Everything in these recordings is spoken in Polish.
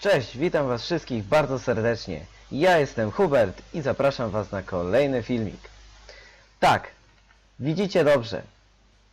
Cześć, witam was wszystkich bardzo serdecznie. Ja jestem Hubert i zapraszam was na kolejny filmik. Tak, widzicie dobrze.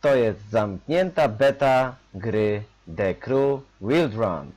To jest zamknięta beta gry The Crew Wild Run.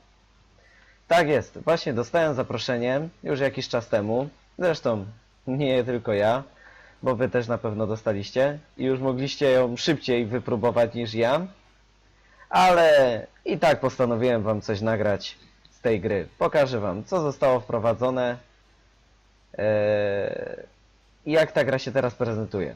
Tak jest, właśnie dostałem zaproszenie już jakiś czas temu. Zresztą nie tylko ja, bo wy też na pewno dostaliście i już mogliście ją szybciej wypróbować niż ja. Ale i tak postanowiłem wam coś nagrać tej gry. Pokażę wam, co zostało wprowadzone eee, i jak ta gra się teraz prezentuje.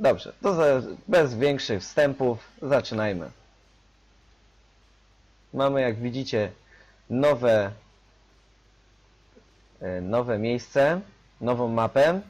Dobrze, to bez większych wstępów zaczynajmy. Mamy, jak widzicie, nowe, e, nowe miejsce, nową mapę.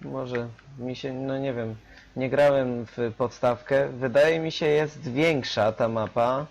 Może mi się, no nie wiem, nie grałem w podstawkę. Wydaje mi się jest większa ta mapa,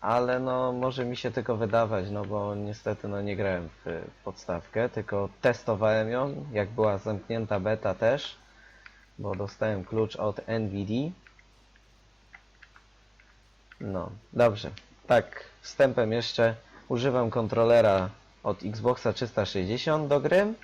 ale no może mi się tylko wydawać, no bo niestety no nie grałem w podstawkę, tylko testowałem ją, jak była zamknięta beta też, bo dostałem klucz od NVD. No, dobrze. Tak, wstępem jeszcze używam kontrolera od Xboxa 360 do gry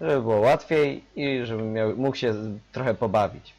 żeby było łatwiej i żebym miał, mógł się trochę pobawić.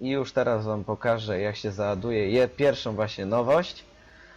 I już teraz Wam pokażę, jak się załaduje je, pierwszą właśnie nowość,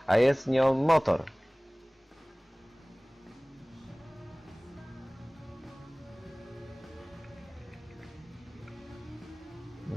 a jest nią motor.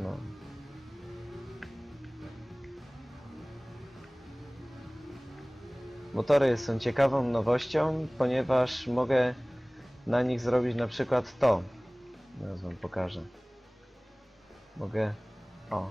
No. Motory są ciekawą nowością, ponieważ mogę na nich zrobić na przykład to. Teraz wam pokażę. Mogę o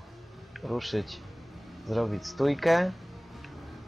ruszyć, zrobić stójkę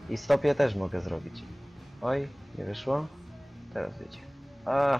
i stopie też mogę zrobić. Oj, nie wyszło. Teraz wiecie. A.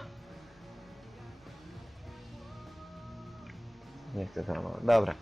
Nie chcę tam. Dobra.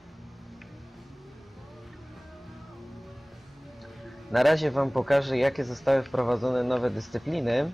Na razie wam pokażę jakie zostały wprowadzone nowe dyscypliny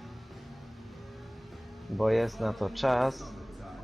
bo jest na to czas,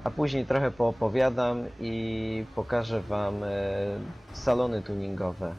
a później trochę poopowiadam i pokażę Wam e, salony tuningowe,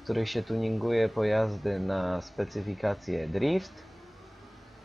w których się tuninguje pojazdy na specyfikację Drift,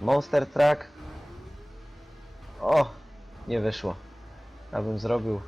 Monster Truck. O, nie wyszło. Abym zrobił.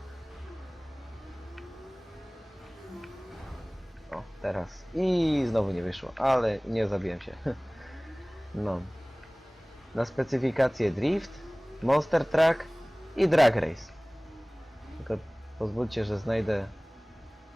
O, teraz. I znowu nie wyszło, ale nie zabiłem się. No na specyfikację Drift, Monster Truck i Drag Race. Tylko pozwólcie, że znajdę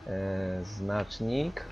e, znacznik.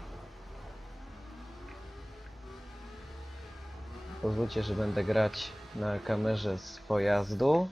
Pozwólcie, że będę grać na kamerze z pojazdu.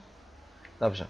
Dobrze.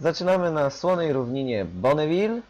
Zaczynamy na słonej równinie Bonneville.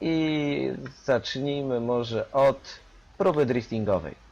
I zacznijmy może od próby driftingowej.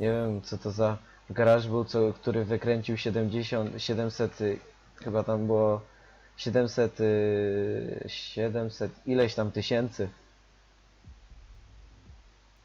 Nie wiem co to za garaż był, co, który wykręcił 70, 700, y, chyba tam było 700, y, 700 ileś tam tysięcy.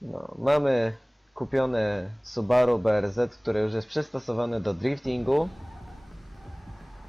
No, mamy kupione Subaru BRZ, które już jest przystosowane do driftingu.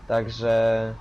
Także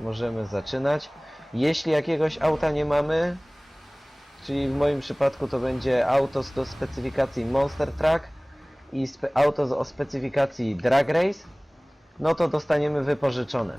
możemy zaczynać. Jeśli jakiegoś auta nie mamy, Czyli w moim przypadku to będzie auto z- do specyfikacji Monster Truck i auto z- o specyfikacji Drag Race, no to dostaniemy wypożyczone.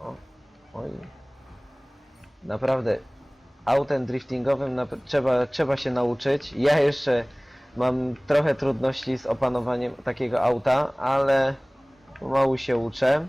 O, oj. Naprawdę, autem driftingowym nap- trzeba, trzeba się nauczyć. Ja jeszcze mam trochę trudności z opanowaniem takiego auta, ale pomału się uczę.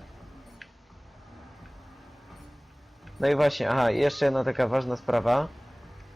No i właśnie, aha, jeszcze jedna taka ważna sprawa.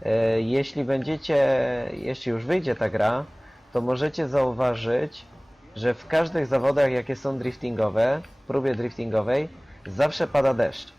E, jeśli będziecie, jeśli już wyjdzie ta gra, to możecie zauważyć, że w każdych zawodach, jakie są driftingowe, w próbie driftingowej, zawsze pada deszcz.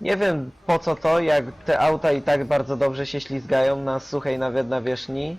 Nie wiem po co to, jak te auta i tak bardzo dobrze się ślizgają na suchej nawet nawierzchni,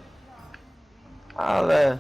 ale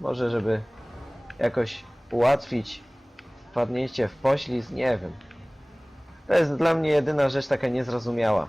może żeby jakoś ułatwić wpadnięcie w poślizg, nie wiem. To jest dla mnie jedyna rzecz taka niezrozumiała.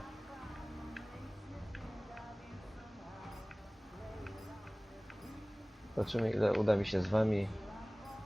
Zobaczymy ile uda mi się z wami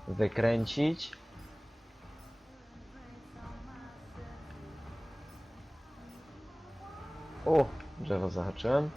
wykręcić. O, drzewo zahaczyłem.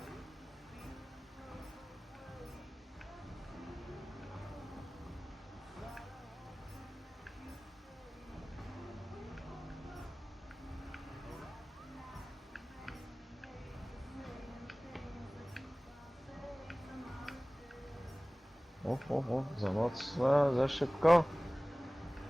O, za mocno, za szybko.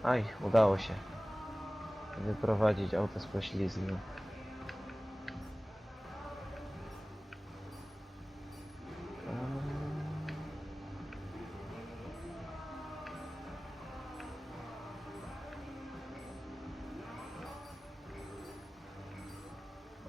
Aj, udało się wyprowadzić auto z poślizgu.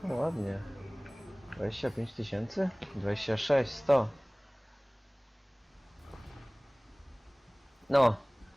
Ładnie. 25 tysięcy? 26, 100. No,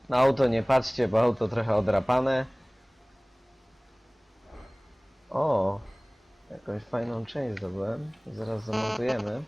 na auto nie patrzcie, bo auto trochę odrapane. O, jakąś fajną część zdobyłem. Zaraz zamontujemy.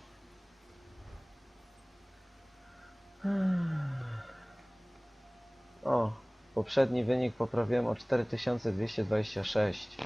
O, poprzedni wynik poprawiłem o 4226.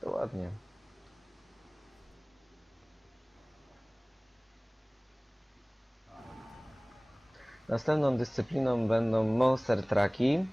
To ładnie. Następną dyscypliną będą Monster Trucki.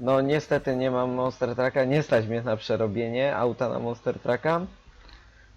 No niestety nie mam Monster Trucka, nie stać mnie na przerobienie auta na Monster Trucka.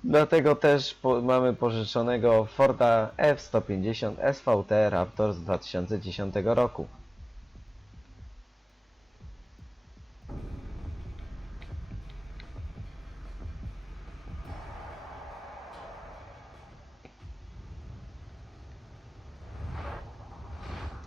Dlatego też po, mamy pożyczonego Forda F-150 SVT Raptor z 2010 roku.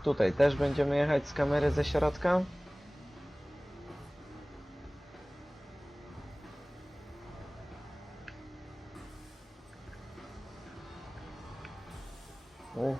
Tutaj też będziemy jechać z kamery ze środka. U,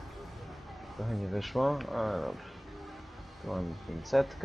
trochę nie wyszło, ale dobrze. Tu mamy 500.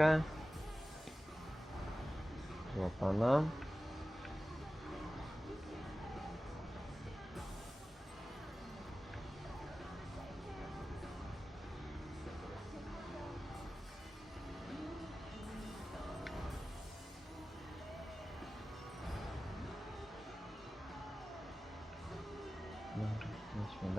Złapana.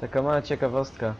Taka mała ciekawostka.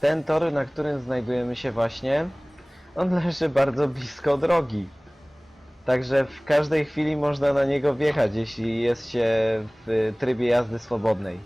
Ten tor, na którym znajdujemy się właśnie, on leży bardzo blisko drogi. Także w każdej chwili można na niego wjechać, jeśli jest się w trybie jazdy swobodnej.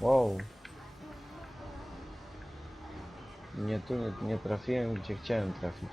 Wow. Nie tu nie, nie trafiłem, gdzie chciałem trafić.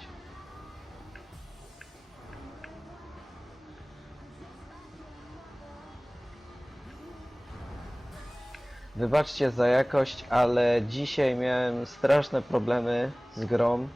Wybaczcie za jakość, ale dzisiaj miałem straszne problemy z grą.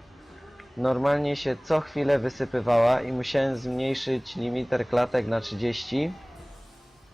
Normalnie się co chwilę wysypywała i musiałem zmniejszyć limiter klatek na 30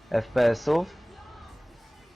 FPS-ów.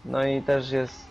No i też jest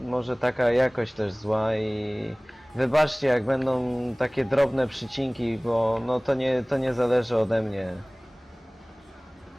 może taka jakość też zła i wybaczcie jak będą takie drobne przycinki, bo no to nie, to nie zależy ode mnie.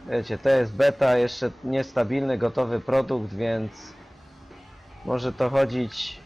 Wiecie, to jest beta, jeszcze niestabilny, gotowy produkt, więc może to chodzić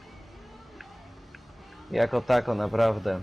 jako tako naprawdę.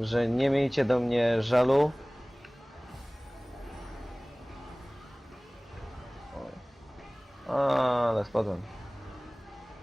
Że nie miejcie do mnie żalu. O, ale spadłem.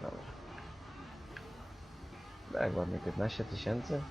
Dobra. Tak, ładnie 15 tysięcy.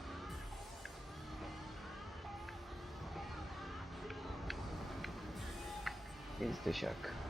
I zdysiak.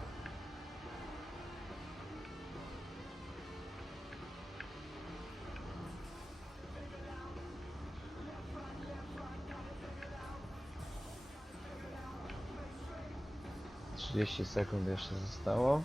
200 sekund jeszcze zostało.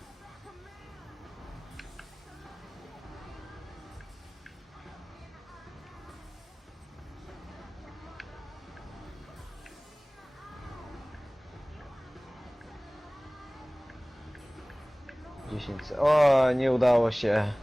Dziesięć. O, nie udało się.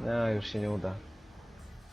No, już się nie uda.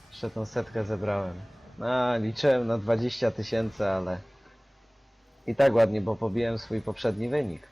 Jeszcze tą setkę zebrałem. A, liczyłem na 20 tysięcy, ale... I tak ładnie, bo pobiłem swój poprzedni wynik.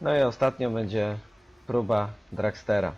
No i ostatnio będzie próba Dragstera.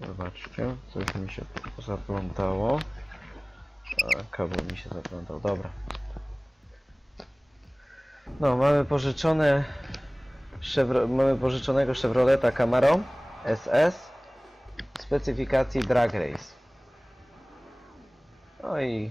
Zobaczcie, coś mi się zaplątało. Kabel mi się zaplątał, dobra. No, mamy pożyczone Chevro mamy pożyczonego Chevroleta Camaro SS specyfikacji Drag Race. No i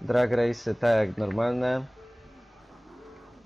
drag race tak jak normalne.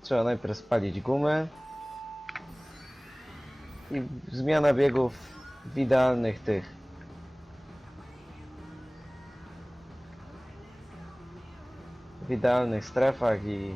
Trzeba najpierw spalić gumę i zmiana biegów w idealnych tych. W idealnych strefach i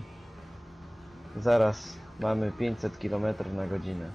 zaraz mamy 500 km na godzinę.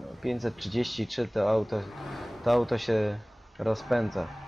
No, 533 to auto, to auto się rozpędza.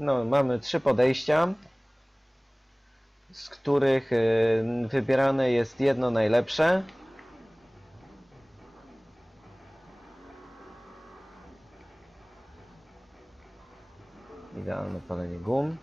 No, mamy trzy podejścia, z których y, wybierane jest jedno najlepsze. Idealne palenie gum.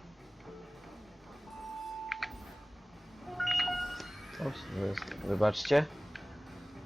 Wybaczcie.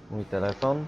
Mój telefon.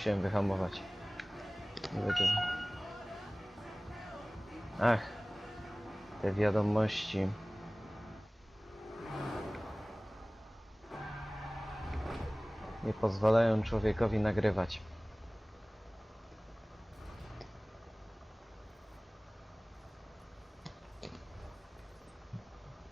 Musiałem wyhamować. Nie będzie. Ach. Te wiadomości. Nie pozwalają człowiekowi nagrywać.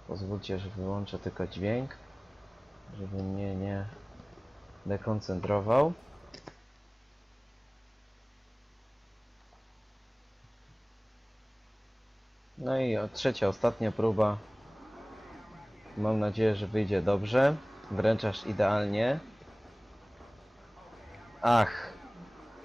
Pozwólcie, że wyłączę tylko dźwięk, żeby mnie nie dekoncentrował. No i trzecia, ostatnia próba. Mam nadzieję, że wyjdzie dobrze. Wręcz aż idealnie. Ach,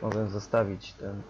mogłem zostawić ten.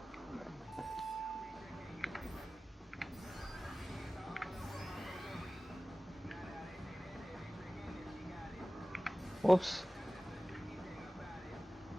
Ups.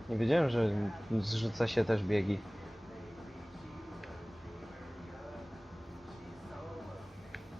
Nie wiedziałem, że zrzuca się też biegi.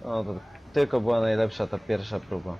O, to tylko była najlepsza ta pierwsza próba.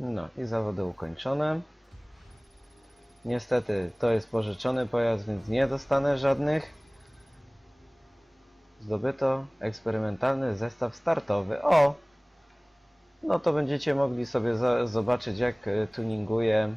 No i zawody ukończone. Niestety to jest pożyczony pojazd, więc nie dostanę żadnych. Zdobyto eksperymentalny zestaw startowy. O! No to będziecie mogli sobie zobaczyć jak e, tuninguje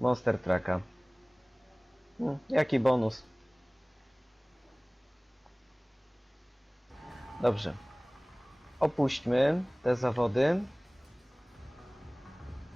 Monster Trucka. Hmm, jaki bonus. Dobrze. Opuśćmy te zawody.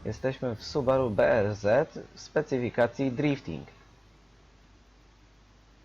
Jesteśmy w Subaru BRZ w specyfikacji drifting.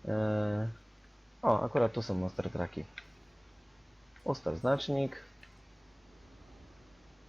Eee, O, akurat tu są monster trucki. Ustaw znacznik.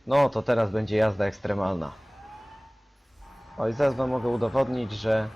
No, to teraz będzie jazda ekstremalna. Oj, zaraz wam mogę udowodnić, że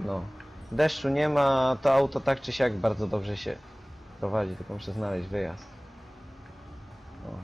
no, deszczu nie ma, to auto tak czy siak bardzo dobrze się prowadzi, tylko muszę znaleźć wyjazd. O.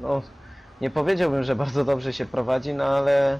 No, nie powiedziałbym, że bardzo dobrze się prowadzi, no ale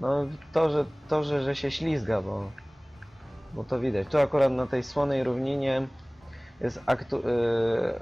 No to, że, to, że, że się ślizga, bo, bo to widać. Tu akurat na tej słonej równinie jest aktu, yy,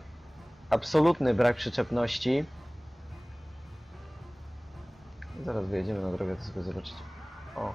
absolutny brak przyczepności. Zaraz wyjedziemy na drogę, to sobie zobaczycie. O,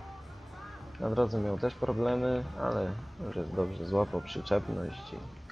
na drodze miał też problemy, ale już jest dobrze, złapał przyczepność i...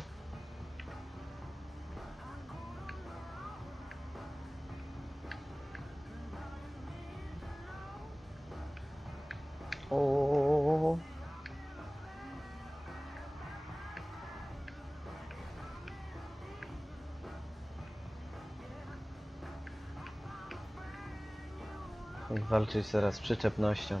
Walczyć teraz z przyczepnością.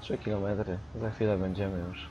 3 km, za chwilę będziemy już.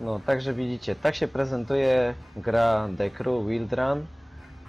No, także widzicie, tak się prezentuje gra The Crew Wild Run,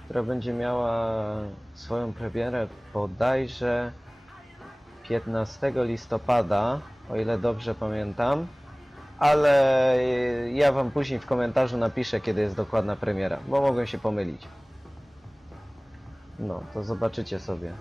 która będzie miała swoją premierę bodajże 15 listopada, o ile dobrze pamiętam. Ale ja wam później w komentarzu napiszę, kiedy jest dokładna premiera, bo mogłem się pomylić. No, to zobaczycie sobie.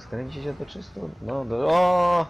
Rozkręci się do 300? No, do... O!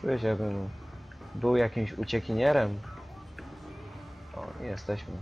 Czuję się, jakbym był jakimś uciekinierem. O, jesteśmy.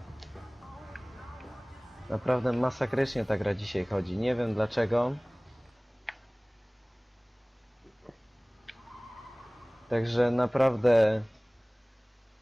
Naprawdę masakrycznie ta gra dzisiaj chodzi. Nie wiem dlaczego. Także naprawdę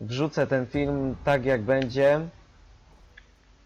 wrzucę ten film tak jak będzie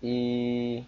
i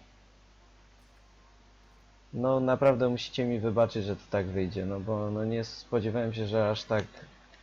no naprawdę musicie mi wybaczyć, że to tak wyjdzie, no bo no nie spodziewałem się, że aż tak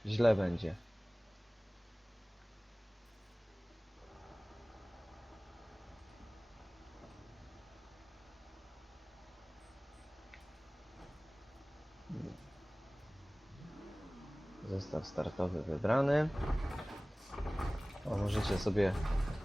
źle będzie. Zestaw startowy wybrany. O, możecie sobie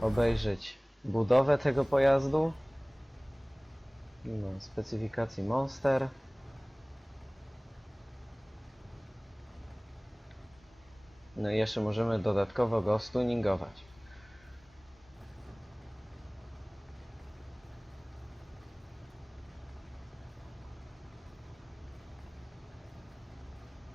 obejrzeć budowę tego pojazdu. No, specyfikacji Monster. No i jeszcze możemy dodatkowo go stuningować.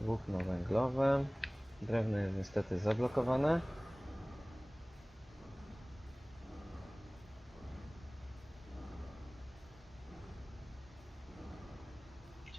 Włókno węglowe. Drewno jest niestety zablokowane.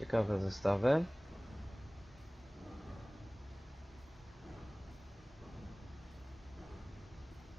Ciekawe zestawy.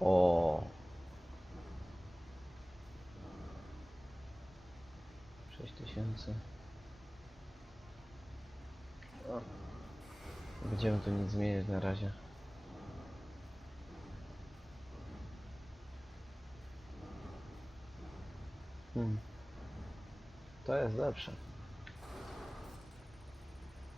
O. Sześć tysięcy. Będziemy tu nic zmieniać na razie. Hmm. To jest lepsze.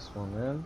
Osłony.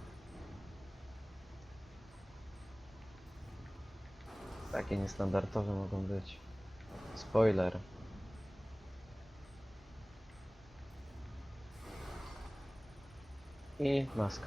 Takie niestandardowe mogą być. Spoiler. I maska.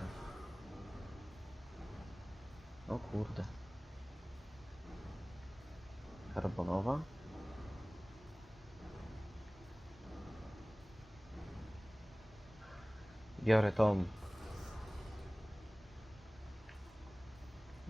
O kurde. Karbonowa. Biorę tą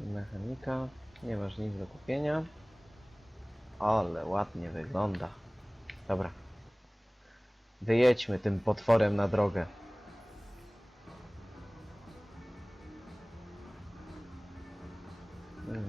Mechanika, nie masz nic do kupienia. Ale ładnie wygląda. Dobra. Wyjedźmy tym potworem na drogę.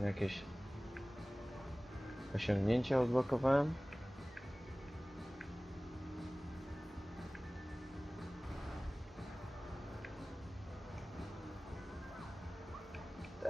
Jakieś osiągnięcie odblokowałem.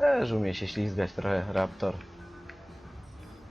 Też umie się ślizgać trochę Raptor.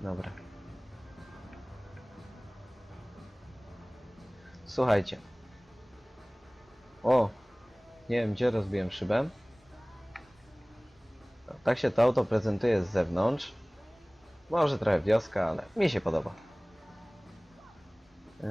Dobra. Słuchajcie. O! Nie wiem gdzie rozbiłem szybę. No, Tak się to auto prezentuje z zewnątrz. Może trochę wioska, ale mi się podoba. Yy,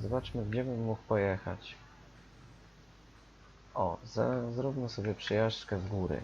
zobaczmy gdzie bym mógł pojechać. O, za, zróbmy sobie przejażdżkę w góry.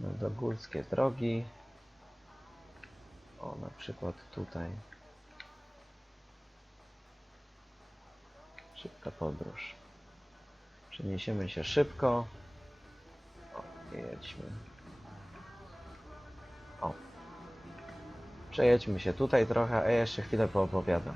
Do górskie drogi. O, na przykład tutaj. Szybka podróż. Przeniesiemy się szybko. O, jedźmy. O. Przejedźmy się tutaj trochę, a jeszcze chwilę poopowiadam.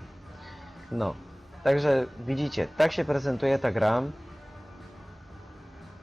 No. Także widzicie, tak się prezentuje ta gra.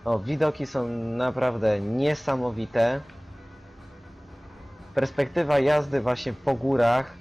O, widoki są naprawdę niesamowite. Perspektywa jazdy właśnie po górach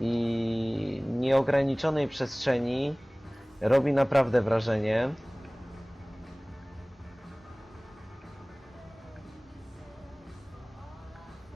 i nieograniczonej przestrzeni robi naprawdę wrażenie.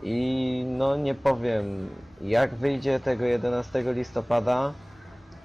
I no nie powiem, jak wyjdzie tego 11 listopada,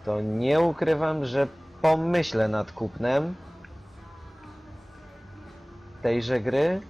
to nie ukrywam, że pomyślę nad kupnem tejże gry,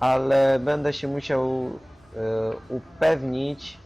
ale będę się musiał e, upewnić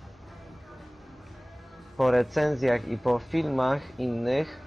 po recenzjach i po filmach innych,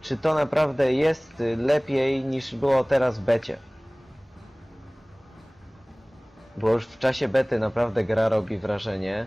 czy to naprawdę jest y, lepiej niż było teraz w becie. Bo już w czasie bety naprawdę gra robi wrażenie.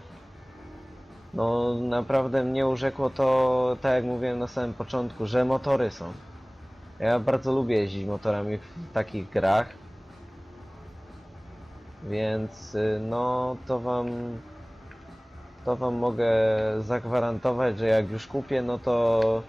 No naprawdę mnie urzekło to, tak jak mówiłem na samym początku, że motory są. Ja bardzo lubię jeździć motorami w takich grach. Więc y, no to wam to wam mogę zagwarantować, że jak już kupię, no to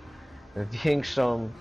większą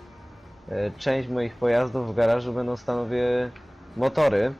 e, część moich pojazdów w garażu będą stanowiły motory.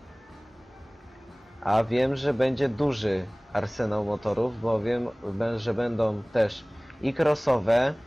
A wiem, że będzie duży arsenał motorów, bo wiem, że będą też i crossowe.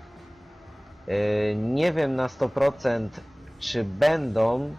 E, Nie wiem na 100% czy będą,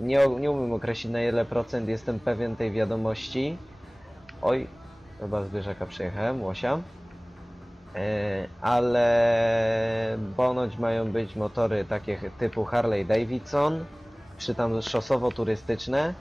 nie, nie umiem określić na ile procent jestem pewien tej wiadomości. Oj, chyba zwierzaka przyjechałem, łosia. E, ale ponoć mają być motory takie typu Harley Davidson, czy tam szosowo-turystyczne.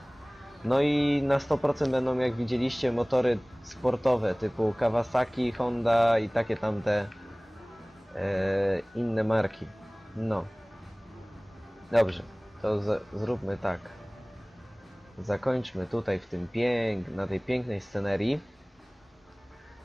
No i na 100% będą, jak widzieliście, motory sportowe typu Kawasaki, Honda i takie tamte inne marki. No. Dobrze, to zróbmy tak. Zakończmy tutaj w tym pięk, na tej pięknej scenerii.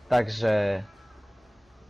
Także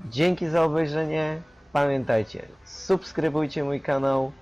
dzięki za obejrzenie. Pamiętajcie, subskrybujcie mój kanał,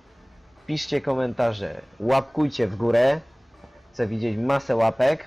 piszcie komentarze, łapkujcie w górę. Chcę widzieć masę łapek.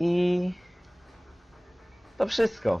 I to wszystko.